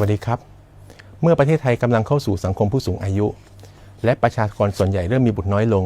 วัสดีครับ เมื่อประเทศไทยกำลังเข้าสู่สังคมผู้สูงอายุ และประชากรส่วนใหญ่เริ่มมีบุตรน้อยลง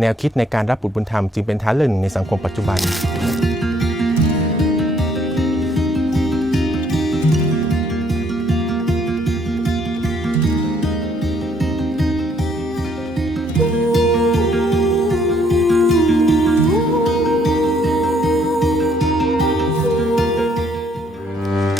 แนวคิดในการรับบุตรบุญธรรมจึงเป็นท้าเลือกหนึ่งในสังคมปัจจุบัน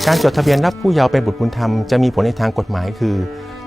การจดทะเบียนรับผู้เยาว์เป็นบุตรบุญธรรมจะมีผลในทางกฎหมายคือ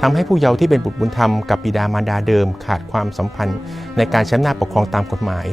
ทำให้ผู้เยาว์ที่เป็นบุตรบุญธรรมกับบิดามารดาเดิมขาดความสัมพันธ์ ในการใช้อำนาจปกครองตามกฎหมาย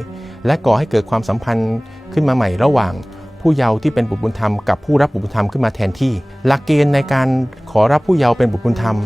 และก่อให้เกิดความสัมพันธ์ขึ้นมาใหม่ระหว่าง ผู้เยาว์ที่เป็นบุตรบุญธรรมกับผู้รับบุตรบุญธรรมขึ้นมาแทนที่ หลักเกณฑ์ในการขอรับผู้เยาว์เป็นบุตรบุญธรรม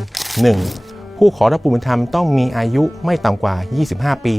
1. ผู้ขอรับบุตรบุญธรรมต้องมีอายุไม่ต่ำกว่า 25 ปี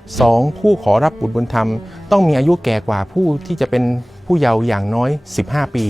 2. ผู้ขอรับบุตรบุญธรรม ต้องมีอายุแก่กว่าผู้ที่จะเป็นผู้เยาว์อย่างน้อย 15 ปี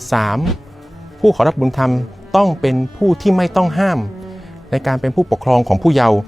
3. ผู้ขอรับบุญธรรมต้องเป็นผู้ที่ไม่ต้องห้าม ในการเป็นผู้ปกครองของผู้เยาว์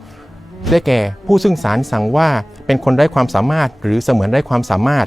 ได้แก่ผู้ซึ่งศาลสั่งว่าเป็นคนไร้ความสามารถ หรือเสมือนไร้ความสามารถ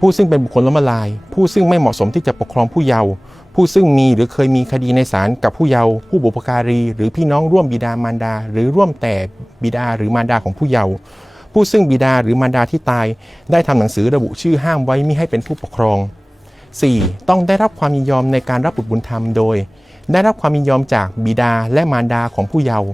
ผู้ซึ่งเป็นบุคคลล้มละลาย ผู้ซึ่งไม่เหมาะสมที่จะปกครองผู้เยาว์ผู้ซึ่งมีหรือเคยมีคดีในศาลกับผู้เยาว์ผู้บุพการี หรือพี่น้องร่วมบิดามารดา หรือร่วมแต่บิดาหรือมารดาของผู้เยาว์ผู้ซึ่งบิดาหรือมารดาที่ตาย ได้ทำหนังสือระบุชื่อห้ามไว้มิให้เป็นผู้ปกครอง 4. ต้องได้รับความยินยอมในการรับบุตรบุญธรรมโดย ได้รับความยินยอมจากบิดาและมารดาของผู้เยาว์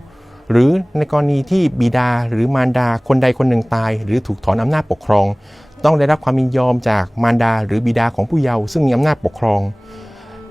หรือในกรณีที่บิดาหรือมารดาคนใดคนหนึ่งตาย หรือถูกถอนอำนาจปกครอง ต้องได้รับความยินยอมจากมารดาหรือบิดาของผู้เยาว์ซึ่งมีอำนาจปกครอง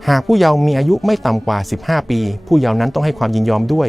หากผู้เยาว์มีอายุไม่ต่ำกว่า 15 ปี ผู้เยาว์นั้นต้องให้ความยินยอมด้วย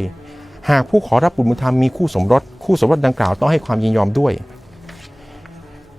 หากผู้ขอรับบุตรบุญธรรมมีคู่สมรสคู่สมรสดังกล่าวต้องให้ความยินยอมด้วย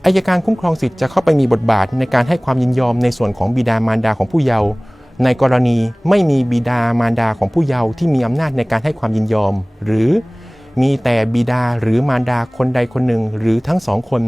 อายการคุ้มครองสิทธิ์จะเข้าไปมีบทบาทในการให้ความยินยอมในส่วนของบิดามารดาของผู้เยาว์ในกรณีไม่มีบิดามารดาของผู้เยาว์ที่มีอำนาจในการให้ความยินยอม หรือมีแต่บิดาหรือมารดาคนใดคนหนึ่ง หรือทั้งสองคน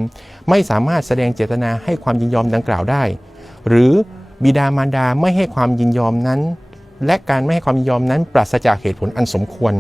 ไม่สามารถแสดงเจตนาให้ความยินยอมดังกล่าวได้ หรือบิดามารดาไม่ให้ความยินยอมนั้น และการไม่ให้ความยินยอมนั้นปราศจากเหตุผลอันสมควร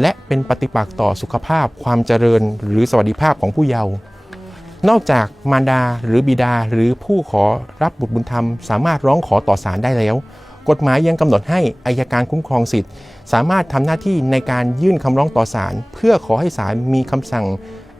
และเป็นปฏิปักษ์ต่อสุขภาพ ความเจริญ หรือสวัสดิภาพของผู้เยาว์ นอกจากมารดาหรือบิดาหรือผู้ขอรับบุตรบุญธรรม สามารถร้องขอต่อศาลได้แล้ว กฎหมายยังกำหนดให้อายการคุ้มครองสิทธิ์ สามารถทำหน้าที่ในการยื่นคำร้องต่อศาลเพื่อขอให้ศาลมีคำสั่ง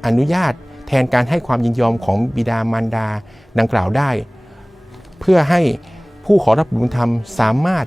อนุญาต แทนการให้ความยินยอมของบิดามารดาดังกล่าวได้ เพื่อให้ผู้ขอรับบุตรบุญธรรมสามารถ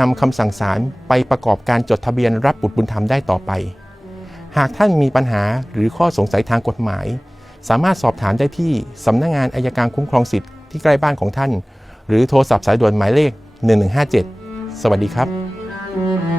นำคำสั่งศาลไปประกอบการจดทะเบียนรับบุตรบุญธรรมได้ต่อไป หากท่านมีปัญหาหรือข้อสงสัยทางกฎหมาย สามารถสอบถามได้ที่สำนักงงานอายการคุ้มครองสิทธิ์ที่ใกล้บ้านของท่าน หรือโทรศัพท์สายด่วนหมายเลข 1157 สวัสดีครับ